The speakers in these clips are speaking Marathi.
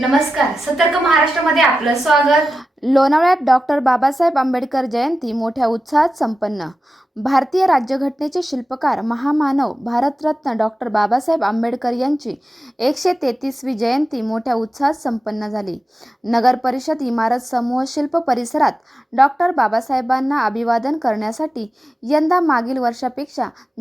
नमस्कार सतर्क महाराष्ट्रामध्ये आपलं स्वागत. लोणावळ्यात डॉक्टर बाबासाहेब आंबेडकर जयंती मोठ्या उत्साहात संपन्न. भारतीय राज्यघटनेचे शिल्पकार महामानव भारतरत्न डॉक्टर बाबासाहेब आंबेडकर यांची एकशे तेहतीसवी जयंती मोठ्या उत्साहात संपन्न झाली. नगर परिषद इमारत समूह शिल्प परिसरात डॉक्टर बाबासाहेबांना अभिवादन करण्यासाठी यंदा मागील वर्षापेक्षा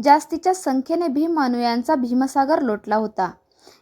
जास्तीच्या संख्येने भीम अनुयांचा भीमसागर लोटला होता.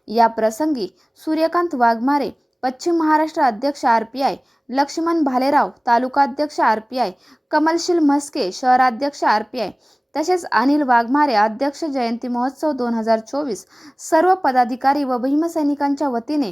या प्रसंगी सूर्यकांत वाघमारे पश्चिम महाराष्ट्र अध्यक्ष R P I Laxman Bhalerao तालुकाध्यक्ष R P I Kamalsheel Mhaske शहराध्यक्ष आर पी आय तसेच अनिल वाघमारे अध्यक्ष जयंती महोत्सव दोन हजार चोवीस सर्व पदाधिकारी व भीमसैनिकांच्या वतीने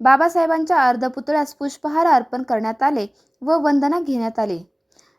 बाबासाहेबांच्या अर्धपुतळ्यास पुष्पहार अर्पण करण्यात आले व वंदना घेण्यात आली.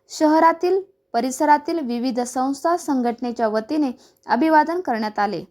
शहरातील परिसरातील विविध संस्था संघटनेच्या वतीने अभिवादन करण्यात आले.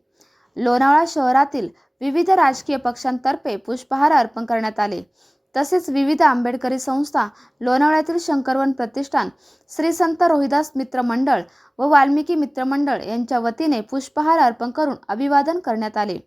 लोणावळा शहरातील विविध राजकीय पक्षांतर्फे पुष्पहार अर्पण करण्यात आले. तसेच विविध आंबेडकरी संस्था लोणावळ्यातील शंकरवन प्रतिष्ठान श्री संत रोहिदास मित्र मंडळ व वाल्मिकी मित्र मंडळ यांच्या वतीने पुष्पहार अर्पण करून अभिवादन करण्यात आले.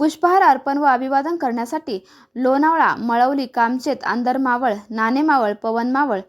पुष्पहार अर्पण व अभिवादन करण्यासाठी लोणावळा मळवली कामचेत आंदरमावळ नाणेमावळ पवनमावळ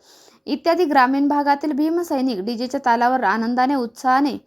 इत्यादी ग्रामीण भागातील भीमसैनिक डीजेच्या तालावर आनंदाने उत्साहाने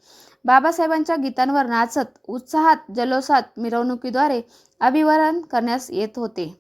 बाबासाहेबांच्या गीतांवर नाचत उत्साहात जल्लोषात मिरवणुकीद्वारे अभिवादन करण्यास येत होते.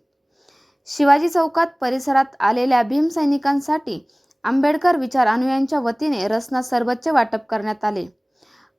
शिवाजी चौकात परिसरात आलेल्या भीमसैनिकांसाठी आंबेडकर विचार अनुयांच्या वतीने रसना सरबतचे वाटप करण्यात आले.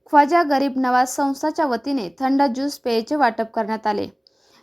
ख्वाजा गरीब नवाज संस्थाच्या वतीने थंड ज्यूस पेयचे वाटप करण्यात आले.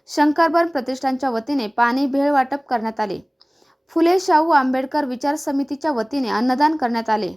शंकरबन प्रतिष्ठानच्या वतीने पाणी भेळ वाटप करण्यात आले. फुले शाहू आंबेडकर विचार समितीच्या वतीने अन्नदान करण्यात आले.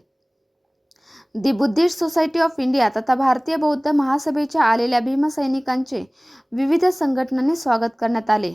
The Buddhist society of India तथा भारतीय बौद्ध महासभेच्या आलेल्या भीमसैनिकांचे विविध संघटनांनी स्वागत करण्यात आले.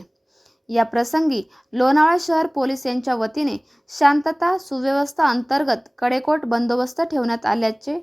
या प्रसंगी लोणावळा शहर पोलीस यांच्या वतीने शांतता सुव्यवस्था अंतर्गत कडेकोट बंदोबस्त ठेवण्यात आल्याचे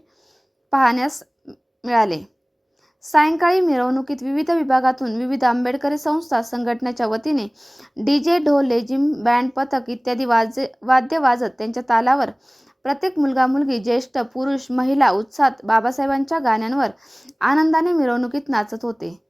पाहण्यास मिळाले. सायंकाळी मिरवणुकीत विविध विभागातून विविध आंबेडकरी संस्था संघटनेच्या वतीने डी जे ढोल लेझिम बँड पथक इत्यादी वाजे वाद्य वाजत त्यांच्या तालावर प्रत्येक मुलगा मुलगी ज्येष्ठ पुरुष महिला उत्साहात बाबासाहेबांच्या गाण्यांवर आनंदाने मिरवणुकीत नाचत होते.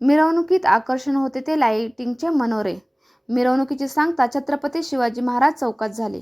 मिरवणुकीत आकर्षण होते ते लाईटिंगचे मनोरे. मिरवणुकीची सांगता छत्रपती शिवाजी महाराज चौकात झाली.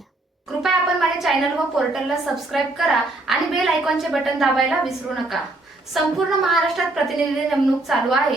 कृपया आपण माझ्या चॅनल व पोर्टलला सबस्क्राईब करा आणि बेल आयकॉनचे बटन दाबायला विसरू नका. संपूर्ण महाराष्ट्रात प्रतिनिधी नेमणूक चालू आहे.